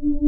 Kaya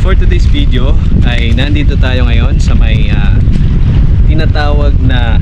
For today's video ay nandito tayo ngayon sa may ah, tinatawag na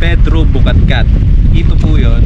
Pedro Bukatkat. Ito po yon.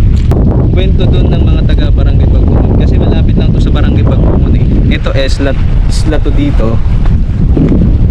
Kwento doon ng mga taga Barangay Pagpumun kasi malapit lang to sa Barangay Pagpumun eh. Ito eh, slat, slat to dito.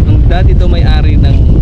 Ang dati to may-ari ng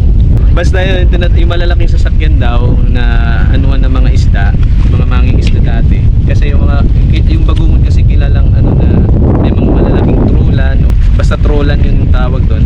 basta yun, yung malalaking sasakyan daw na anuhan ng mga isda, mga manging isda dati. Kasi yung mga yung Bagumon kasi kilalang ano na may mga malalaking trulan, o basta trulan yung tawag doon.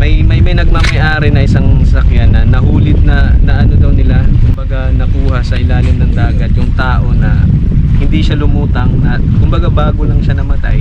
May may may nagmamay-ari na isang sasakyan na nahulit na na ano daw nila, kumbaga nakuha sa ilalim ng dagat yung tao na hindi siya lumutang na kumbaga bago lang siya namatay.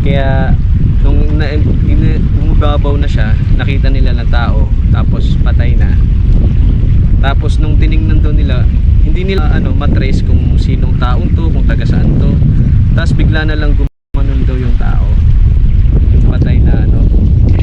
Kaya nung na, in, umubabaw na siya, nakita nila ng tao, tapos patay na. Tapos nung tiningnan daw nila, hindi nila ano matrace kung sinong taong to, kung taga saan to. Tapos bigla na lang gumanon daw yung tao. Yung patay na ano.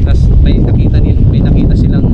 Tapos may nakita nila, may nakita silang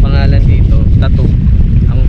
pangalan dito, tattoo. Ang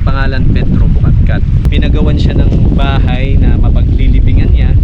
Pedro Bukatkat. Pinagawan siya ng bahay na mapaglilibingan niya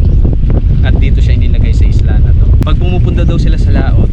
at dito siya inilagay sa isla na to. Pag pumupunta daw sila sa laot,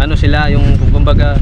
ano sila yung kumbaga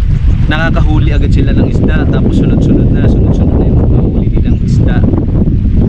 nakakahuli agad sila ng isda tapos sunod-sunod na sunod-sunod na yung mahuli nilang isda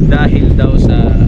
dahil daw sa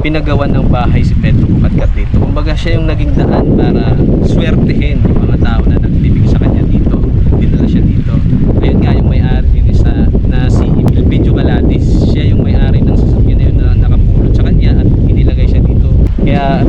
pinagawan ng bahay si Pedro Bukatkat dito. Kumbaga siya yung naging daan para swertehin yung mga tao na naglibing sa kanya dito. Dinala siya dito. Ayun nga yung may-ari yun isa na si Elpidio Calatis. Siya yung may-ari ng sasakyan na yun na nakapulot sa kanya at inilagay siya dito.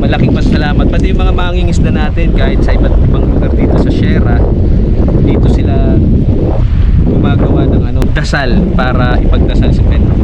Malaking pasalamat. Pati yung mga mangingisda natin kahit sa iba't ibang lugar dito sa Sierra, dito sila gumagawa ng ano, dasal para ipagdasal si Pedro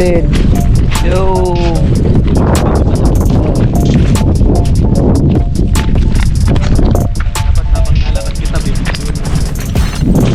Yo, Ted. Yo!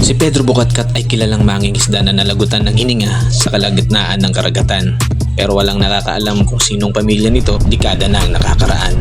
Si Pedro Bukatkat ay kilalang mangingisda na nalagutan ng hininga sa kalagitnaan ng karagatan. Pero walang nakakaalam kung sinong pamilya nito dekada na ang nakakaraan.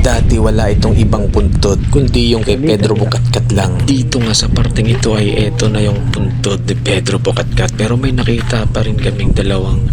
Dati wala itong ibang puntod kundi yung kay Pedro Bukatkat lang. Dito nga sa parteng ito ay eto na yung puntod ni Pedro Bukatkat pero may nakita pa rin kaming dalawang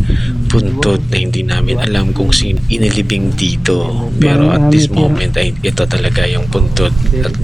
puntod na hindi namin alam kung sino inilibing dito. Pero at this moment ay ito talaga yung puntod at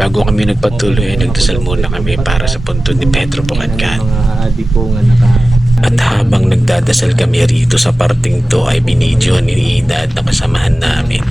Bago kami nagpatuloy ay nagdasal muna kami para sa puntod ni Pedro Bukatkat. Mga adi po nga naka... At habang nagdadasal kami rito sa parting to ay binidyo ni Ida at nakasamahan namin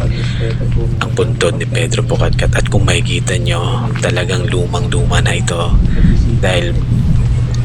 ang puntod ni Pedro Bukatkat at kung makikita nyo talagang lumang luma na ito. Dahil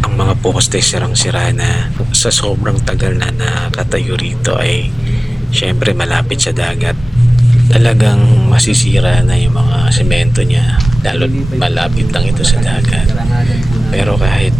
ang mga poste sirang-sira na sa sobrang tagal na nakatayo rito ay syempre malapit sa dagat. Talagang masisira na yung mga semento niya lalo malapit lang ito sa dagat. Pero kahit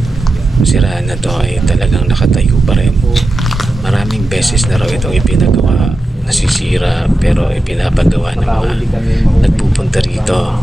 sira na to ay talagang nakatayo pa rin maraming beses na raw itong ipinagawa nasisira pero ipinapagawa ng mga nagpupunta rito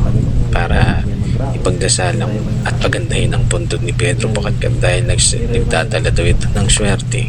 para ipagdasal ang, at pagandahin ang puntod ni Pedro Bukatkat dahil nags, nagdadala daw ito ng swerte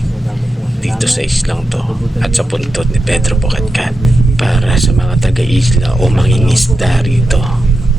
dito sa islang to at sa puntod ni Pedro Bukatkat para sa mga taga-isla o mangingisda rito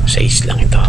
sa islang ito.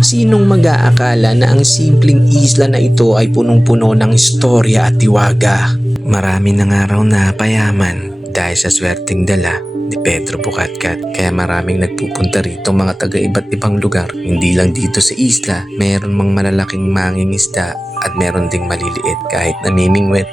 Sinong mag-aakala na ang simpleng isla na ito ay punong-puno ng istorya at tiwaga? Marami na nga raw na payaman dahil sa swerteng dala ni Pedro Bucatcat. Kaya maraming nagpupunta rito mga taga iba't ibang lugar. Hindi lang dito sa isla, meron mang malalaking mangingisda at meron ding maliliit. Kahit namimingwet,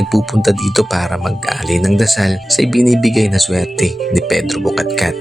nagpupunta dito para mag-ali ng dasal sa ibinibigay na swerte ni Pedro Bucatcat.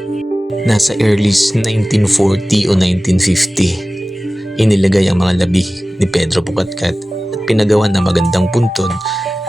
Nasa early 1940 o 1950, inilagay ang mga labi ni Pedro Bucatcat at pinagawa na magandang puntod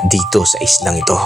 dito sa islang ito.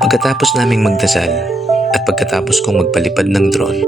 Pagkatapos naming magdasal at pagkatapos kong magpalipad ng drone,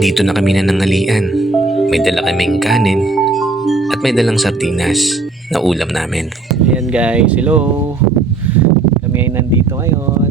dito na kami nanangalian. May dala kaming kanin at may dalang sardinas na ulam namin. Ayan guys, hello. Kami ay nandito ngayon.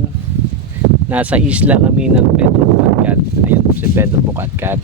Nasa isla kami ng Pedro Bucatcat. Ayan po si Pedro Bucatcat.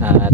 At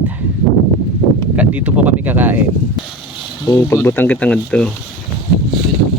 dito po kami kakain. O pagbutang kitang to.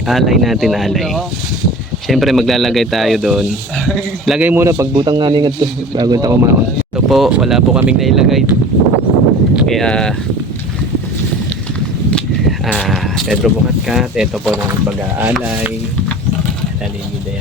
Alay natin, alay. Siyempre maglalagay tayo doon. Lagay muna pagbutang nga nga to bago ito kumaon. Ito po, wala po kaming nailagay. Kaya ah, Pedro Bucatcat, ito po ng pag-aalay. Lalimida yan.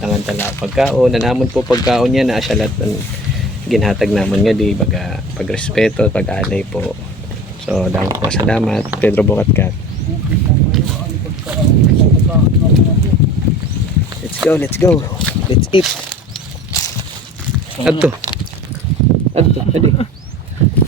Butangan tala pagkaon. Nanamon po pagkaon yan na asyalat ng ginhatag naman nga di baga pagrespeto, pag-alay po. So, dahil po salamat, Pedro Bucatcat. Let's go, let's go. Let's eat. Adto. Adto, adi.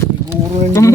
Siguro hindi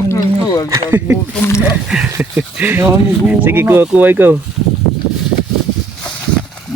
na Sige, na. kuha, kuha ikaw.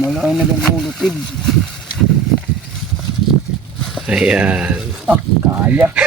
Malaki na lang ulutid. Ayan. Ah, kaya.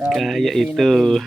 Kaya ito.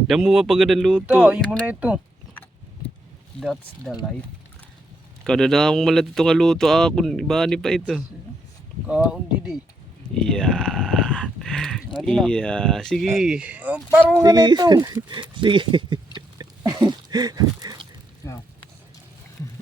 Damuha pa Ito, luto. ayun mo na ito. That's the life. Kada na akong malat ito nga luto ako. Ibani pa ito. Kaon didi. Yeah. Yeah. Sige. Uh, parungan Sige. ito. Sige.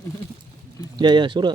No. yeah, yeah. Sura.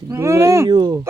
Sige, Mm. iyo.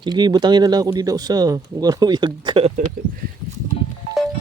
Sige, butangin na lang ako dito sa. Kung karuyag ka.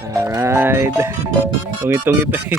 Alright. Tungit-tungit tayo.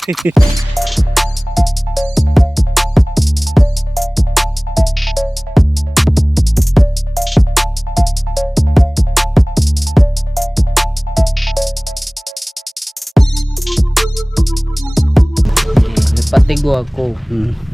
Nagpatigo ako.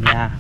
Yeah.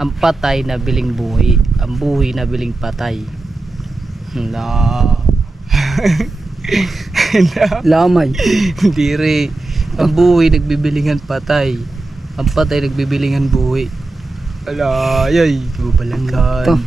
Ang patay na biling buhi. Ang buhi na biling patay. Na. Lamay. Dire. Ang buhi nagbibilingan patay. Ang patay nagbibilingan buhi. Ala, yay. Babalanggan.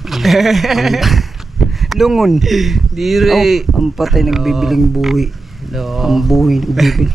Lungon. Dire. Oh, ang patay nagbibiling buhi. No. Ang buhi nagbibiling.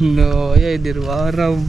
No, yay. Dire araw.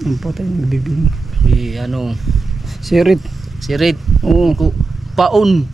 Ang patay nagbibiling. Di, ano. Sirit. Sirit. Oo. Ku, paon.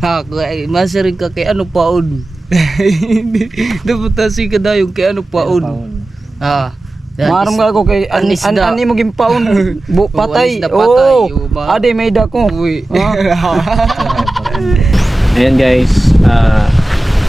Ha, kay masirin ka kay ano paon. Dapat tasi ka dayon kay ano paon. Ha. yan, Maram ka ako kay an, an, ani mo gimpaon. Bu, patay. Oo. Ma- Ade may dako. Uy. Ayan guys, ah,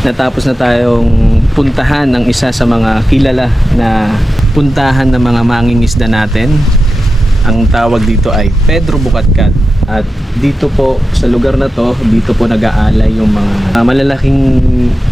natapos na tayong puntahan ng isa sa mga kilala na puntahan ng mga mangingisda natin. Ang tawag dito ay Pedro Bucatcat. At dito po sa lugar na to, dito po nag-aalay yung mga ah, malalaking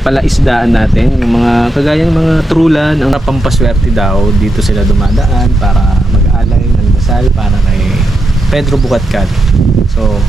palaisdaan natin. Yung mga kagaya ng mga trulan, ang napampaswerte daw, dito sila dumadaan para mag-aalay ng dasal para kay Pedro Bucatcat. So,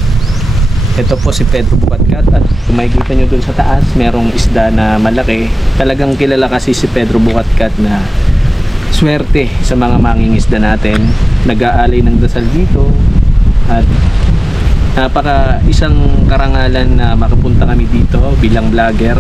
ito po si Pedro Bucatcat at kung makikita nyo dun sa taas, merong isda na malaki. Talagang kilala kasi si Pedro Bucatcat na swerte sa mga mangingisda natin. Nag-aalay ng dasal dito at napaka isang karangalan na makapunta kami dito bilang vlogger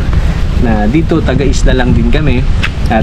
na dito taga-isda lang din kami at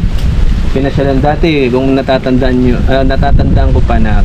pinasyalan dati kung natatandaan nyo, ah, natatandaan ko pa na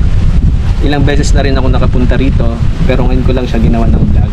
ilang beses na rin ako nakapunta rito pero ngayon ko lang siya ginawa ng vlog.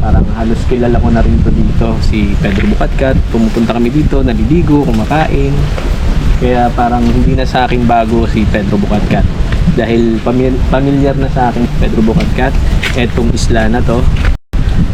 Parang halos kilala ko na rin to dito si Pedro Bucatcat pumupunta kami dito naliligo kumakain. Kaya parang hindi na sa akin bago si Pedro Bucatcat dahil pamil- familiar na sa akin Pedro Bocatcat etong isla na to.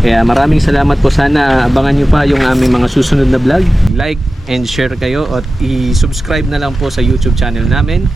Kaya maraming salamat po. Sana abangan nyo pa yung aming mga susunod na vlog. Like and share kayo at i-subscribe na lang po sa youtube channel namin.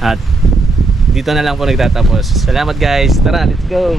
At dito na lang po nagtatapos salamat guys tara let's go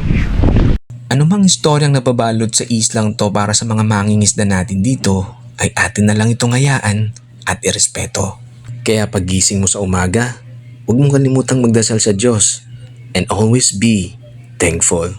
Anumang istoryang nababalot sa islang to para sa mga mangingisda natin dito ay atin na lang itong hayaan at irespeto. Kaya pagising mo sa umaga, huwag mong kalimutang magdasal sa Diyos and always be thankful.